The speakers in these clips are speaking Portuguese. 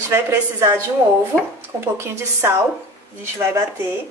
Gente vai precisar de um ovo com um pouquinho de sal. A gente vai bater,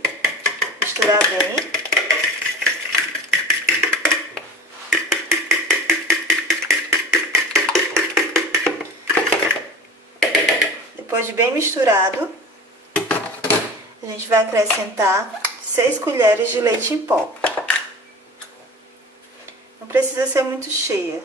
misturar bem. Depois de bem misturado, a gente vai acrescentar 6 colheres de leite em pó. Não precisa ser muito cheia.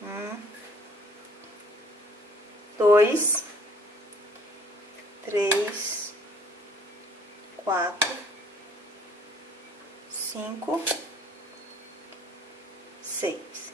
Um, dois, três, quatro, cinco, seis.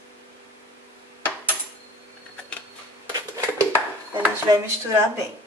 A gente vai misturar bem.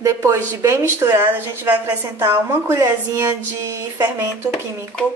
Depois de bem misturado, a gente vai acrescentar uma colherzinha de fermento químico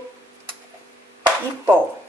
em pó.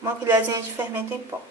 Uma colherzinha de fermento em pó.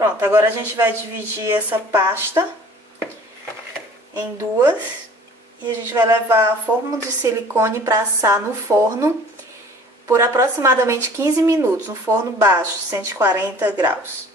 Pronto, agora a gente vai dividir essa pasta em duas e a gente vai levar a forma de silicone para assar no forno por aproximadamente 15 minutos, no forno baixo, 140 graus.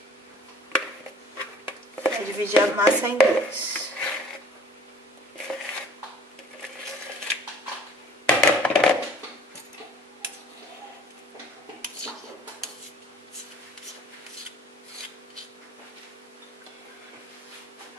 Vou dividir a massa em duas.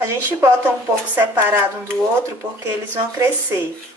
A gente bota um pouco separado um do outro porque eles vão crescer.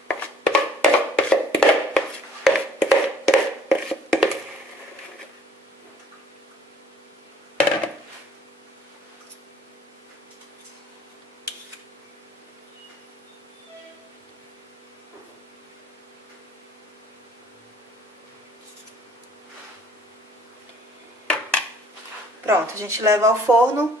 Pronto, a gente leva ao forno.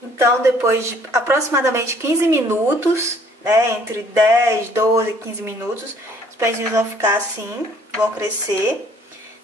Então, depois de aproximadamente 15 minutos, né, entre 10, 12 e 15 minutos, os pãezinhos vão ficar assim, vão crescer,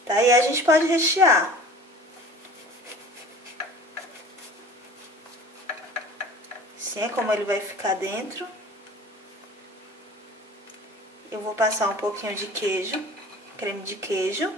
tá? E a gente pode rechear. Assim é como ele vai ficar dentro. Eu vou passar um pouquinho de queijo, creme de queijo.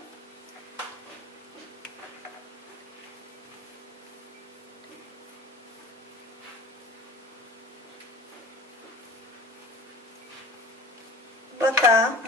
Botar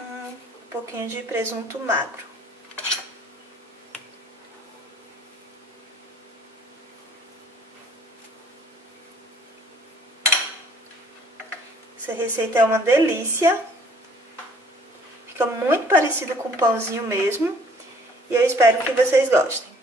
um pouquinho de presunto magro. Essa receita é uma delícia. Fica muito parecido com pãozinho mesmo. E eu espero que vocês gostem.